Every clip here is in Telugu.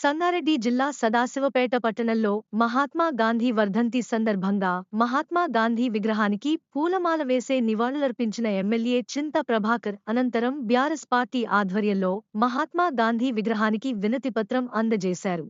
సన్నారెడ్డి జిల్లా సదాశివపేట పట్టణంలో మహాత్మా గాంధీ వర్ధంతి సందర్భంగా మహాత్మా గాంధీ విగ్రహానికి పూలమాల వేసే నివాళులర్పించిన ఎమ్మెల్యే చింత ప్రభాకర్ అనంతరం బ్యారస్ పార్టీ ఆధ్వర్యంలో మహాత్మా గాంధీ విగ్రహానికి వినతిపత్రం అందజేశారు.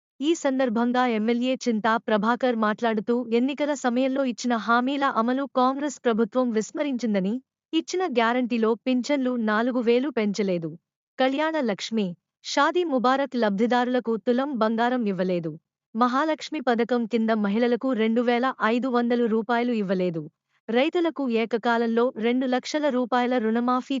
ఈ సందర్భంగా ఎమ్మెల్యే చింతా ప్రభాకర్ మాట్లాడుతూ ఎన్నికల సమయంలో ఇచ్చిన హామీల అమలు కాంగ్రెస్ ప్రభుత్వం విస్మరించిందని ఇచ్చిన గ్యారంటీలో పింఛన్లు నాలుగు వేలు పెంచలేదు. కళ్యాణ లక్ష్మి షాదీ ముబారక్ లబ్ధిదారులకు తులం బంగారం ఇవ్వలేదు. మహాలక్ష్మి పథకం కింద మహిళలకు రెండు వేల ఐదు వందలు రూపాయలు ఇవ్వలేదు. రైతులకు ఏకకాలంలో రెండు లక్షల రూపాయల రుణమాఫీ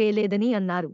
చేయలేదని అన్నారు.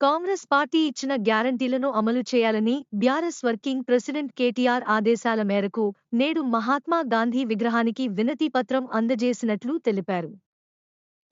కాంగ్రెస్ పార్టీ ఇచ్చిన గ్యారంటీలను అమలు చేయాలని బ్యారస్ వర్కింగ్ ప్రెసిడెంట్ కేటీఆర్ ఆదేశాల మేరకు నేడు మహాత్మా గాంధీ విగ్రహానికి వినతి పత్రం అందజేసినట్లు తెలిపారు.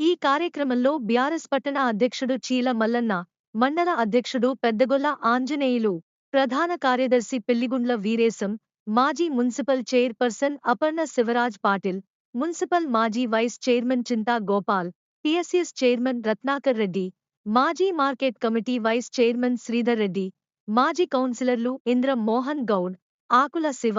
ఈ కార్యక్రమంలో బ్యారస్ పట్టణ అధ్యక్షుడు చీల మల్లన్న మండల అధ్యక్షుడు పెద్దగొల్ల ఆంజనేయులు ప్రధాన కార్యదర్శి పెళ్ళిగుండ్ల వీరేశం మాజీ municipal chairperson Aparna Shivraj Patil municipal మాజీ vice chairman Chinta Gopal PSS chairman Ratnakar Reddy మాజీ market committee vice chairman Sridhar Reddy మాజీ కౌన్సిలర్లు ఇంద్ర మోహన్ గౌడ్ ఆకుల శివ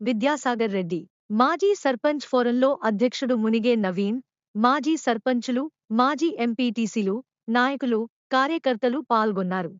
విద్యాసాగర్ రెడ్డి. మాజీ సర్పంచ్ ఫోరంలో అధ్యక్షుడు మునిగే నవీన్ మాజీ సర్పంచులు మాజీ ఎంపీటీసీలు నాయకులు కార్యకర్తలు పాల్గొన్నారు.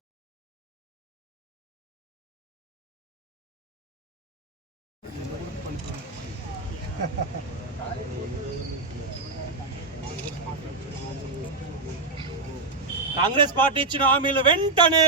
కాంగ్రెస్ పార్టీ ఇచ్చిన హామీలు వెంటనే!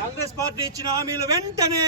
కాంగ్రెస్ పార్టీ ఇచ్చిన హామీలు వెంటనే!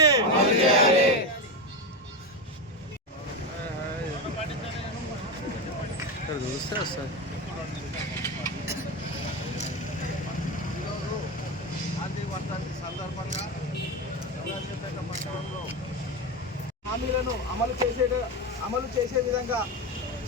గాంధీ వర్ధంతి సందర్భంగా చంద్రశేఖర పట్టణంలో హామీలను అమలు చేసే అమలు చేసే విధంగా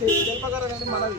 చే- మనవి.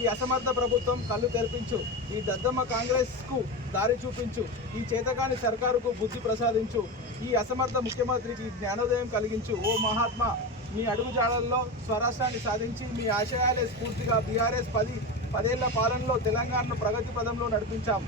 ఈ అసమర్థ ప్రభుత్వం కళ్ళు తెరిపించు. ఈ దద్దమ్మ కాంగ్రెస్కు దారి చూపించు. ఈ చేతకాని సర్కారుకు బుద్ధి ప్రసాదించు. ఈ అసమర్థ ముఖ్యమంత్రికి జ్ఞానోదయం కలిగించు. ఓ మహాత్మా మీ అడుగుజాడల్లో స్వరాష్ట్రాన్ని సాధించి మీ ఆశయాలే స్ఫూర్తిగా బీఆర్ఎస్ పది పదేళ్ళ పాలనలో తెలంగాణను ప్రగతి పదంలో నడిపించాం.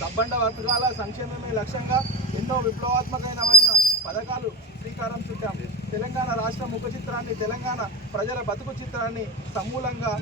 సబ్బండ వర్గాల సంక్షేమమే లక్ష్యంగా ఎన్నో విప్లవాత్మకమైన పథకాలు శ్రీకారం చూద్దాం. తెలంగాణ రాష్ట్ర ముఖ చిత్రాన్ని తెలంగాణ ప్రజల బతుకు చిత్రాన్ని సమూలంగా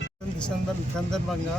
సందర్భ సందర్భంగా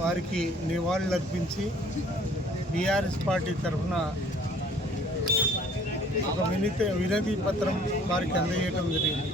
వారికి నివాళులర్పించి బీఆర్ఎస్ పార్టీ తరఫున ఒక వినీత వినతి పత్రం వారికి అందజేయటం జరిగింది.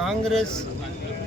కాంగ్రెస్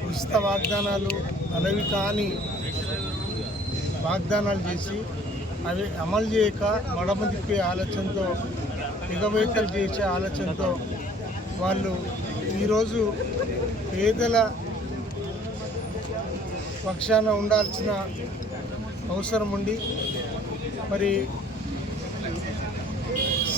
ఉచిత వాగ్దానాలు అలవి కాని వాగ్దానాలు చేసి అవి అమలు చేయక మడమ ఆలోచనతో ఎగవేతలు చేసే ఆలోచనతో వాళ్ళు ఈరోజు పేదల పక్షాన ఉండాల్సిన అవసరం ఉండి మరి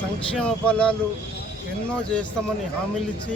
సంక్షేమ ఫలాలు ఎన్నో చేస్తామని హామీలు ఇచ్చి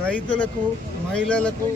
రైతులకు మహిళలకు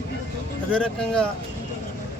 అదే రకంగా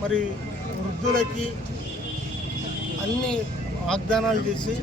మరి వృద్ధులకి అన్ని వాగ్దానాలు చేసి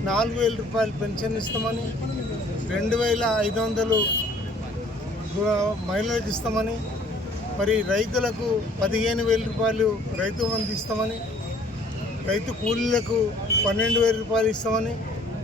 నాలుగు వేల రూపాయలు పెన్షన్ ఇస్తామని రెండు వేల ఐదు వందలు గు- మహిళలకు ఇస్తామని మరి రైతులకు పదిహేను వేల రూపాయలు రైతు మంది ఇస్తామని రైతు కూలీలకు పన్నెండు వేల రూపాయలు ఇస్తామని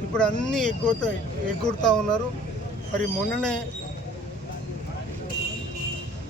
ఇప్పుడు అన్నీ ఎగ్గుతా ఎగ్గొడుతూ ఉన్నారు. మరి మొన్ననే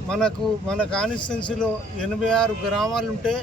మనకు మన కాన్స్టిట్యున్సీలో ఎనభై ఆరు గ్రామాలు ఉంటే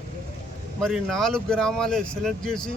మరి నాలుగు గ్రామాలే సెలెక్ట్ చేసి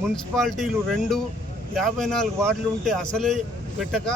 మున్సిపాలిటీలు రెండు యాభై నాలుగు వార్డులు ఉంటే అసలే పెట్టక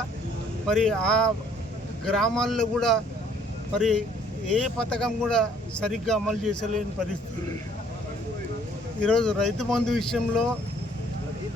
మరి ఆ గ్రామాల్లో కూడా మరి ఏ పథకం కూడా సరిగ్గా అమలు చేసలేని పరిస్థితి. ఈరోజు రైతు బంధు విషయంలో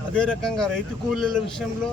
అదే రకంగా రైతు కూలీల విషయంలో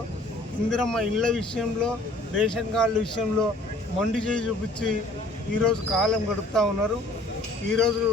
ఇందిరమ్మ ఇళ్ళ విషయంలో రేషన్ కార్డుల విషయంలో మొండి చేయి చూపించి ఈరోజు కాలం గడుపుతూ ఉన్నారు. ఈరోజు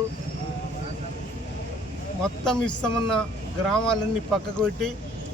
మొత్తం ఇస్తామన్న గ్రామాలన్నీ పక్కకు పెట్టి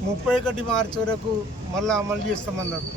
ముప్పై ఒకటి మార్చి వరకు మళ్ళీ అమలు చేస్తామన్నారు.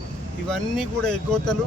ఇవన్నీ కూడా ఎగ్గోతలు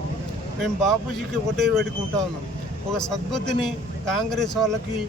మేము బాపూజీకి ఒకటే వేడుకుంటా ఉన్నాం. ఒక సద్బుద్ధిని కాంగ్రెస్ వాళ్ళకి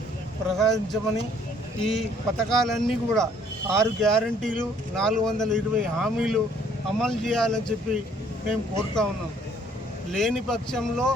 ప్రసాదించమని ఈ పథకాలన్నీ కూడా ఆరు గ్యారంటీలు నాలుగు వందల ఇరవై హామీలు అమలు చేయాలని చెప్పి మేము కోరుతా ఉన్నాం. లేని పక్షంలో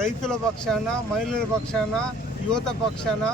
రైతుల పక్షాన మహిళల పక్షాన యువత పక్షాన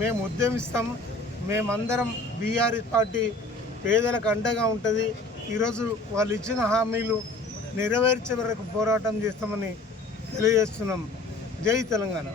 మేము ఉద్యమిస్తాం. మేమందరం బీఆర్ఎస్ పార్టీ పేదలకు అండగా ఉంటుంది. ఈరోజు వాళ్ళు ఇచ్చిన హామీలు నెరవేర్చే వరకు పోరాటం చేస్తామని తెలియజేస్తున్నాం. జై తెలంగాణ.